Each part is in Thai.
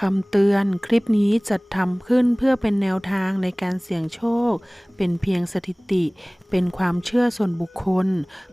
คำเตือนคลิปนี้จัดทำขึ้นเพื่อเป็นแนวทางในการเสี่ยงโชค เป็นเพียงสถิติ เป็นความเชื่อส่วนบุคคล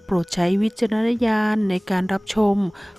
โปรดใช้วิจารณญาณในการรับชม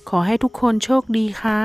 ขอให้ทุกคนโชคดีค่ะ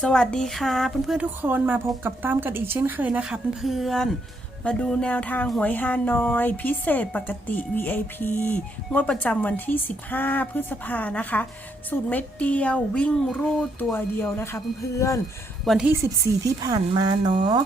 สวัสดีค่ะเพื่อนๆทุกคนมาพบกับตั้มกันอีกเช่นเคยนะคะเพื่อนๆ มาดูแนวทางหวยฮานอย พิเศษปกติ VIP งวดประจำวันที่ 15 พฤษภานะคะ สูตรเม็ดเดียววิ่งรูดตัวเดียวนะคะเพื่อนๆ วันที่ 14 ที่ผ่านมาเนาะ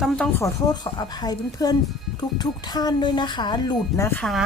ตั้มต้องขอโทษขออภัยเพื่อนๆ ทุกๆทท่านด้วยนะคะ หลุดนะคะ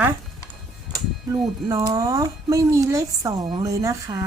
หลุดเนาะไม่มีเลข 2 เลยนะคะ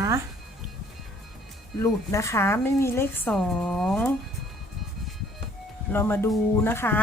หลุดนะคะไม่มีเลขสองเรามาดูนะคะ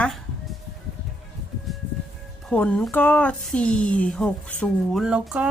ผลก็สี่หกศูนย์แล้วก็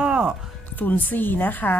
ศูนย์สี่นะคะ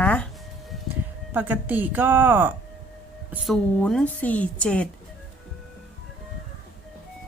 ปกติก็ศูนย์สี่เจ็ด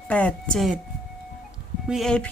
แปดเจ็ด VIP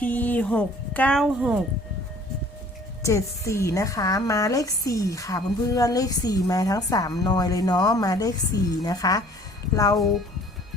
หกเก้าหกเจ็ดสี่นะคะ มาเลขสี่ค่ะเพื่อนๆเลขสี่มาทั้งสามนอยเลยเนาะมาเลขสี่นะคะ เรา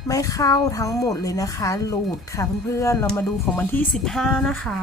ไม่เข้าทั้งหมดเลยนะคะ หลุดค่ะเพื่อนๆ เรามาดูของวันที่สิบห้านะคะ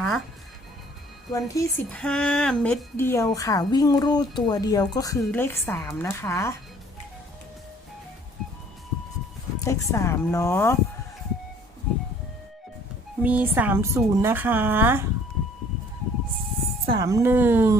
วันที่สิบห้าเม็ดเดียวค่ะ วิ่งรูดตัวเดียวก็คือเลขสามนะคะ เลขสามเนาะ มีสามศูนย์นะคะสามหนึ่ง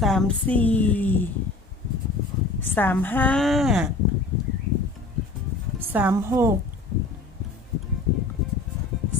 สามสี่สามห้าสามหก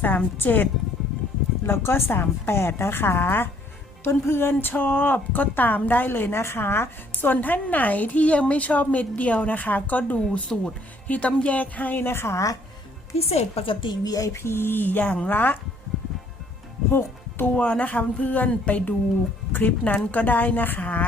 สามเจ็ดแล้วก็สามแปดนะคะเพื่อนๆชอบก็ตามได้เลยนะคะ ส่วนท่านไหนที่ยังไม่ชอบเม็ดเดียวนะคะ ก็ดูสูตรที่ต้องแยกให้นะคะ พิเศษปกติ VIP อย่างละ 6 ตัวนะคะเพื่อนๆไปดู คลิปนั้นก็ได้นะคะ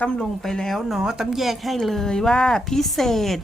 ตั้มลงไปแล้วเนาะตั้มแยกให้เลยว่าพิเศษ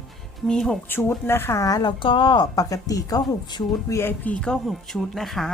มี 6 ชุดนะคะ แล้วก็ปกติก็ 6 ชุด VIP ก็ 6 ชุดนะคะ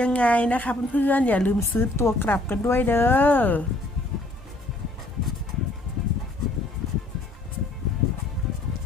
ยังไงนะคะเพื่อนๆอย่าลืมซื้อตัวกลับกันด้วยเด้อ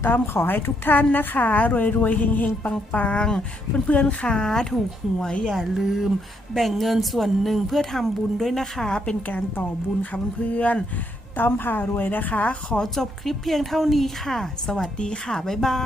ต้อมขอให้ทุกท่านนะคะ รวยรวยๆเฮงเฮงปังปังๆ เพื่อนๆคะถูกหวยอย่าลืม แบ่งเงินส่วนหนึ่งเพื่อทำบุญด้วยนะคะ เป็นการต่อบุญค่ะเพื่อนๆต้อมพารวยนะคะ ขอจบคลิปเพียงเท่านี้ค่ะ สวัสดีค่ะ บ๊ายบา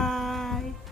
ย